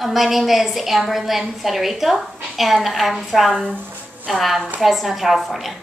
Uh, my name is Amber Lynn Federico, and I'm from um, Fresno, California.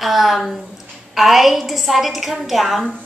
Um, I decided to come down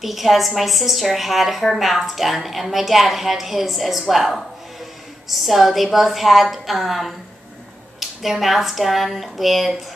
because my sister had her mouth done, and my dad had his as well. So they both had um, their mouth done with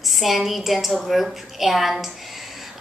Sani Dental Group, and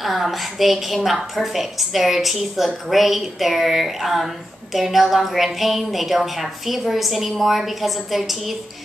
um, they came out perfect. Their teeth look great. They're um, they're no longer in pain. They don't have fevers anymore because of their teeth.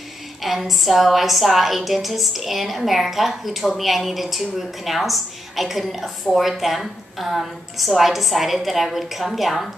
And so I saw a dentist in America who told me I needed two root canals. I couldn't afford them, um, so I decided that I would come down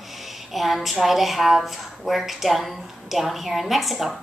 and try to have work done down here in Mexico.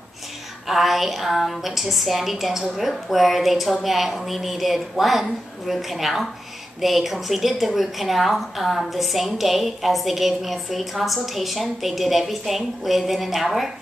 I um, went to Sani Dental Group where they told me I only needed one root canal they completed the root canal um, the same day as they gave me a free consultation. They did everything within an hour.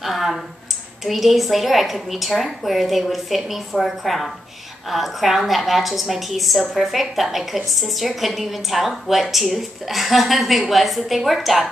Um, three days later, I could return where they would fit me for a crown. Uh, a crown that matches my teeth so perfect that my sister couldn't even tell what tooth it was that they worked on.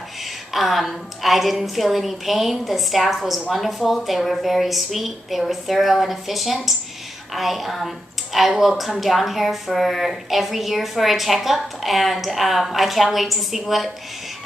Um, I didn't feel any pain. The staff was wonderful. They were very sweet. They were thorough and efficient. I um, I will come down here for every year for a checkup, and um, I can't wait to see what,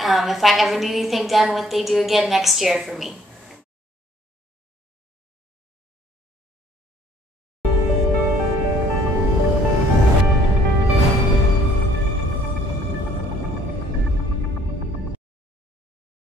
um, if I ever need anything done, what they do again next year for me.